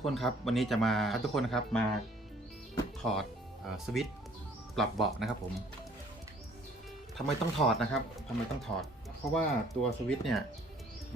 ทุกคนครับวันนี้จะมาครับทุกคนนะครับมาถอดอสวิตช์ปรับเบาะนะครับผมทำไมต้องถอดนะครับทำไมต้องถอด เพราะว่าตัวสวิตช์เนี่ย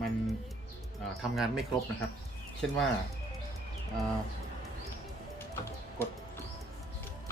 มันเอ่อทำงานไม่ครบนะครับ เช่นว่ากด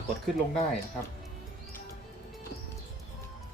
กดขึ้นลงได้นะครับ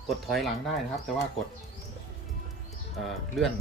กดถอยหลังได้นะครับ แต่ว่ากดเเลื่อน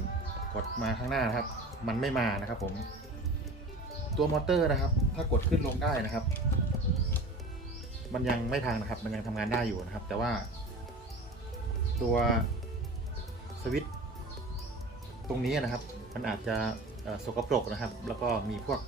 กดมาข้างหน้านะครับ มันไม่มานะครับผม ตัวมอเตอร์นะครับ ถ้ากดขึ้นลงได้นะครับ มันยังไม่พังนะครับ มันยังทำงานได้อยู่นะครับ แต่ว่า ตัวสวิตช์ตรงนี้นะครับ มันอาจจะสกปรกนะครับ แล้วก็มีพวก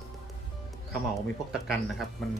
เขมเหลามีพวกตะกันนะครับ มัน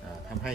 เอ่อทำให้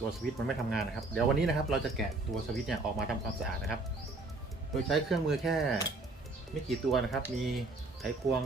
ตัวสวิตช์มันไม่ทำงานนะครับ เดี๋ยววันนี้นะครับ เราจะแกะตัวสวิตช์เนี่ยออกมาทำความสะอาดนะครับ โดยใช้เครื่องมือแค่ไม่กี่ตัวนะครับ มีไขควง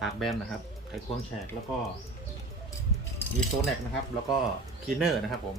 ปากแบนนะครับ ไขควงแฉกแล้วก็มีโซแนกนะครับ แล้วก็คีเนอร์นะครับผม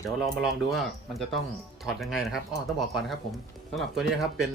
เดี๋ยวเรามาลองดูว่ามันจะต้องถอดยังไงนะครับอ๋อต้องบอกก่อนนะครับผมสำหรับตัวนี้นะครับเป็น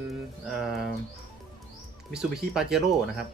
มิซูบิชิปาเจโร่นะครับ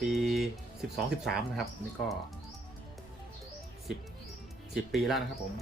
ปี 12 13 นะครับ นี่ก็ 10 10 ปีแล้วนะครับผม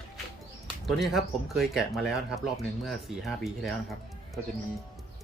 ตัวนี้ครับผมเคยแกะมาแล้วนะครับ รอบหนึ่งเมื่อ 4-5 ปีที่แล้วนะครับ ก็จะมี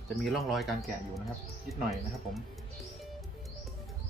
จะมีร่องรอยการแกะอยู่นะครับ นิดหน่อยนะครับผม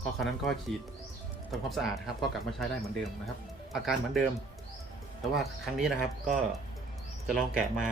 ข้อครานั้นก็ฉีด ทำความสะอาดครับ ก็กลับมาใช้ได้เหมือนเดิมนะครับ อาการเหมือนเดิม แต่ว่าครั้งนี้นะครับก็จะลองแกะมา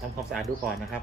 ทำความสะอาดดูก่อนนะครับ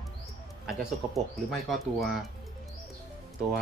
อาจจะสกปรกหรือไม่ก็ตัวตัว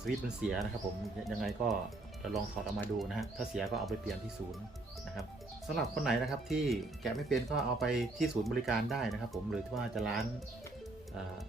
สวิตช์มันเสียนะครับ ผมยังไงก็จะลองถอดออกมาดูนะฮะถ้าเสียก็เอาไปเปลี่ยนที่ศูนย์นะครับสำหรับคนไหนนะครับที่แกะไม่เป็นก็เอาไปที่ศูนย์บริการได้นะครับ ผมหรือว่าจะร้าน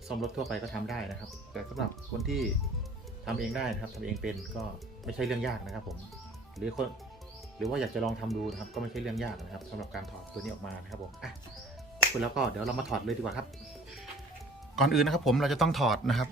ซ่อมรถทั่วไปก็ทำได้นะครับ แต่สำหรับคนที่ทำเองได้นะครับทำเองเป็นก็ไม่ใช่เรื่องยากนะครับผม หรือคนหรือว่าอยากจะลองทำดูนะครับก็ไม่ใช่เรื่องยากนะครับสำหรับการถอดตัวนี้ออกมานะครับผมอะคุณแล้วก็เดี๋ยวเรามาถอดเลยดีกว่าครับ ก่อนอื่นนะครับ ผมเราจะต้องถอดนะครับ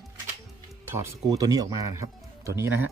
ถอดสกูตัวนี้ออกมานะครับ ตัวนี้นะฮะ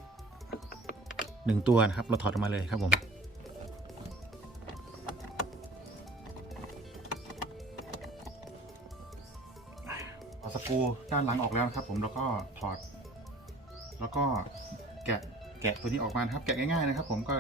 หนึ่งตัวนะครับ เราถอดออกมาเลยครับผมเอาสกูด้านหลังออกแล้วนะครับ ผมแล้วก็ถอด แล้วก็แกะ กะตัวนี้ออกมานะครับ แกะง่ายๆนะครับ ผมก็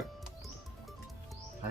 ใช้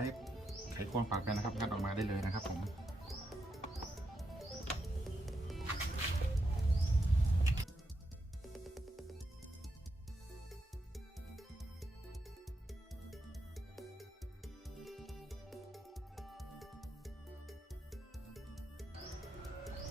ไขควงปากกันนะครับงัดออกมาได้เลยนะครับ ผม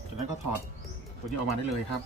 จากนั้นก็ถอดตัวนี้ออกมาได้เลยครับ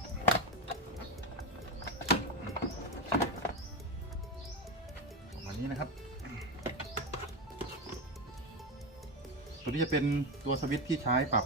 ตัวนี้จะเป็นตัวสวิตช์ที่ใช้ปรับ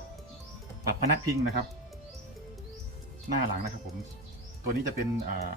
ปรับพนักพิงนะครับ หน้าหลังนะครับ ผม ตัวนี้จะเป็นอ่า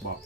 เบาะ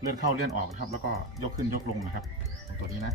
เลื่อนเข้าเลื่อนออกนะครับ แล้วก็ยกขึ้นยกลงนะครับของตัวนี้นะ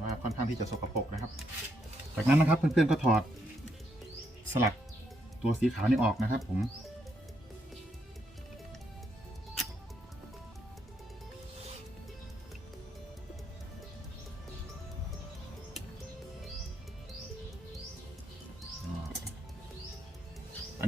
ว่าค่อนข้างที่จะสกปรกนะครับ จากนั้นนะครับเพื่อนๆก็ถอดสลักตัวสีขาวนี่ออกนะครับ ผม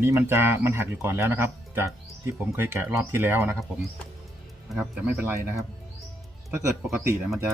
นนี้มันจะมันหักอยู่ก่อนแล้วนะครับ จากที่ผมเคยแกะรอบที่แล้วนะครับ ผมนะครับแต่ไม่เป็นไรนะครับ ถ้าเกิดปกติเนี่ยมันจะ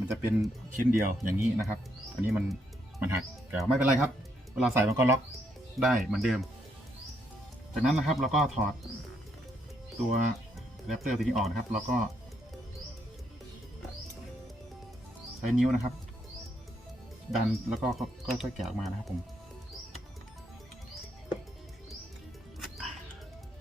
มันจะเป็นชิ้นเดียวอย่างนี้นะครับ อันนี้มันมันหักแต่ไม่เป็นไรครับ เวลาใส่มันก็ล็อกได้เหมือนเดิม จากนั้นนะครับเราก็ถอดตัวแรปเตอร์ตัวนี้ออกนะครับ แล้วก็ ใช้นิ้วนะครับ ดันแล้วก็ก็ค่อยๆแกะออกมานะครับผม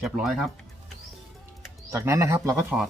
เรียบร้อยครับ จากนั้นนะครับเราก็ถอด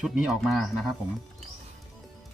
ชุดนี้ออกมานะครับ ผม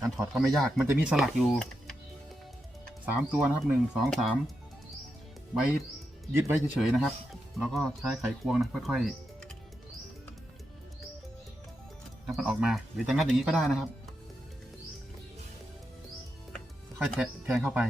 การถอดก็ไม่ยาก มันจะมีสลักอยู่สามตัวนะครับหนึ่งสองสามไว้ยึดไว้เฉยๆนะครับ แล้วก็ใช้ไขควงนะค่อยๆแล้วมันออกมาหรือจะงัดอย่างนี้ก็ได้นะครับ ค่อยแทแทงเข้าไป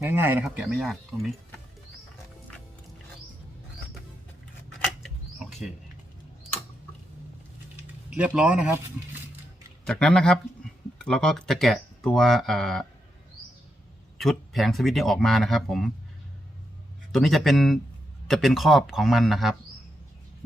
ง่ายๆนะครับ แกะไม่ยากตรงนี้ เค เรียบร้อยนะครับ จากนั้นนะครับ เราก็จะแกะตัวชุดแผงสวิตช์นี้ออกมานะครับ ผม ตัวนี้จะเป็นจะเป็นครอบของมันนะครับ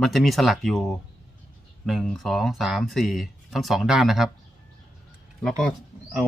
มันจะมีสลักอยู่หนึ่งสองสามสี่ทั้งสองด้านนะครับ แล้วก็เอา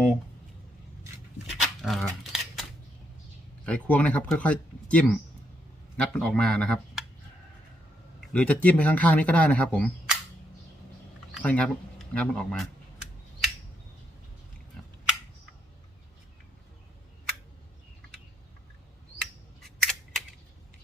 อ่าไขควงนะครับ ค่อย ๆ จิ้มงัดมันออกมานะครับ หรือจะจิ้มไปข้างๆนี้ก็ได้นะครับ ผมค่อยงัดงัดมันออกมา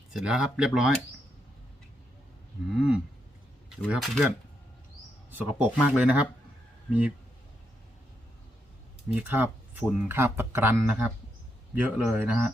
เสร็จแล้วครับ เรียบร้อย อืมดูครับเพื่อนๆสกปรกมากเลยนะครับ มี มีคราบฝุ่นคราบตะกรันนะครับ เยอะเลยนะฮะ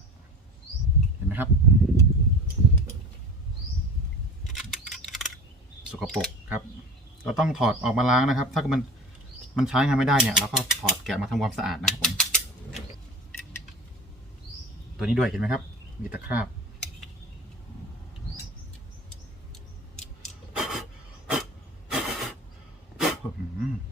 เห็นไหมครับ สกปรกครับ เราต้องถอดออกมาล้างนะครับ ถ้ามันมันใช้งานไม่ได้เนี่ยเราก็ถอดแกะมาทำความสะอาดนะครับผม ตัวนี้ด้วยเห็นไหมครับ มีตะคราบ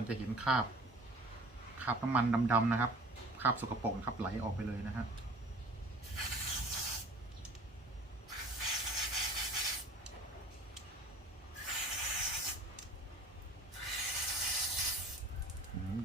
มันจะเห็นคราบคราบน้ำมันดำๆนะครับคราบสกปรกครับไหลออกไปเลยนะฮะ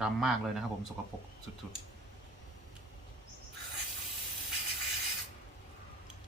ดำมากเลยนะครับผมสกปรกสุดๆ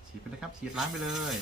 ฉีดไปเลยครับฉีดล้างไปเลย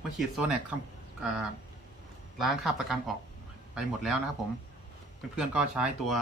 เมื่อฉีดโซเน็กทำอ่า ล้างคราบตะกันออกไปหมดแล้วนะครับผมเพื่อนๆก็ใช้ตัว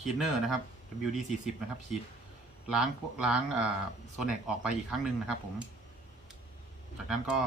คีเนอร์นะครับ WD 4 0นะครับฉีดล้างพวกล้างโซเน็กออกไปอีกครั้งหนึ่งนะครับผมจากนั้นก็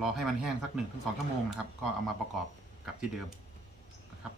รอให้มันแห้งสักหนึ่งถึงสองชั่วโมงนะครับ ก็เอามาประกอบกับที่เดิมนะครับ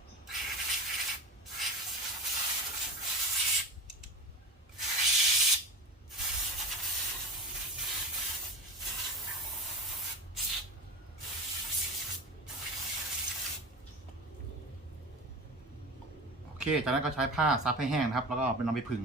โอเค จากนั้นก็ใช้ผ้าซับให้แห้งนะครับ แล้วก็เป็นนำไปพึ่ง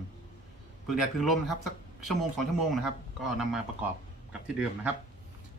พึ่งแดดพึ่งลมนะครับสักชั่วโมงสองชั่วโมงนะครับ ก็นำมาประกอบกับที่เดิมนะครับ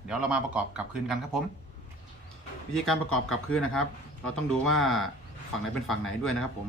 เดี๋ยวเรามาประกอบกลับคืนกันครับผม วิธีการประกอบกลับคืนนะครับ เราต้องดูว่าฝั่งไหนเป็นฝั่งไหนด้วยนะครับผม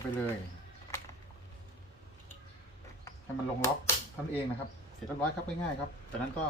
าไปเลย ให้มันลงล็อกท่านเองนะครับ เสร็จเรียบร้อยครับง่ายๆครับ จากนั้นก็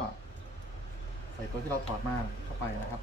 ใส่ตัวที่เราถอดมาเข้าไปนะครับ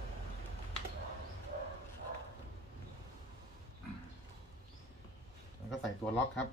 แล้วก็ใส่ตัวล็อกครับ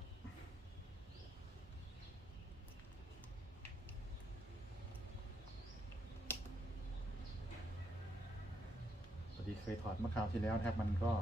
พอดีเคยถอดเมื่อคราวที่แล้วนะครับ มันก็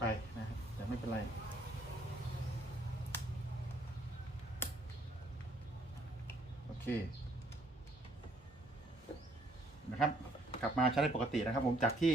ไปนะครับแต่ไม่เป็นไรโอเคนะครับ กลับมาใช้ได้ปกตินะครับ ผมจากที่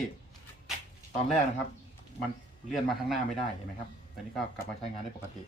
ตอนแรกนะครับ มันเลื่อนมาข้างหน้าไม่ได้เห็นไหมครับตอนนี้ก็กลับมาใช้งานได้ปกติ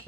เค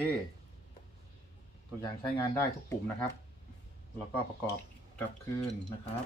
ตัวอย่างใช้งานได้ทุกปุ่มนะครับ แล้วก็ประกอบกลับคืนนะครับ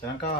จากนั้นก็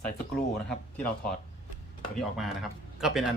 ใส่สกรูนะครับ ที่เราถอดตัวนี้ออกมานะครับ ก็เป็นอัน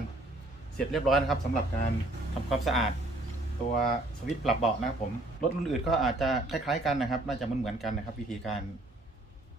เสร็จเรียบร้อยนะครับสำหรับการทำความสะอาด ตัวสวิตช์ปรับเบาะนะครับผมรถรุ่นอื่นก็อาจจะคล้าย ๆ กันนะครับ น่าจะเหมือนเหมือนๆกันนะครับ วิธีการ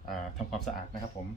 อ่าทำความสะอาดนะครับ ผม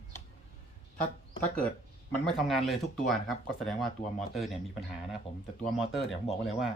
ถ้าถ้าเกิดมันไม่ทำงานเลยทุกตัวนะครับ ก็แสดงว่าตัวมอเตอร์เนี่ยมีปัญหานะครับผมแต่ตัวมอเตอร์เดี๋ยวผมบอกไว้เลยว่า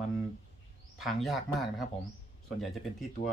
มันพังยากมากนะครับ ผมส่วนใหญ่จะเป็นที่ตัว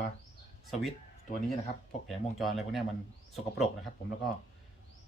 สวิตช์ ตัวนี้นะครับ พวกแผงวงจรอะไรพวกนี้มันสกปรกนะครับ ผมแล้วก็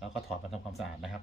แล้วก็ถอดมาทำความสะอาดนะครับ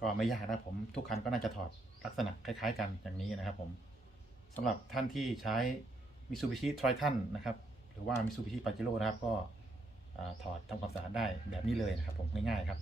ก็ไม่ยากนะผมทุกคันก็น่าจะถอดลักษณะคล้าย ๆ กันอย่างนี้นะครับ ผมสำหรับท่านที่ใช้ Mitsubishi Triton นะครับ หรือว่า Mitsubishi Pajero นะครับ ก็ถอดทำความสะอาดได้แบบนี้เลยนะครับ ผมง่ายๆครับ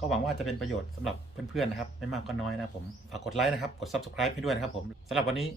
ก็หวังว่าจะเป็นประโยชน์สำหรับเพื่อนๆนะครับ ไม่มากก็น้อยนะผมฝากกดไลค์นะครับ กด Subscribe ให้ด้วยนะครับ ผมสำหรับวันนี้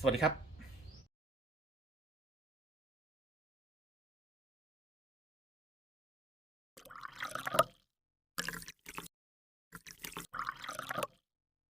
สวัสดีครับ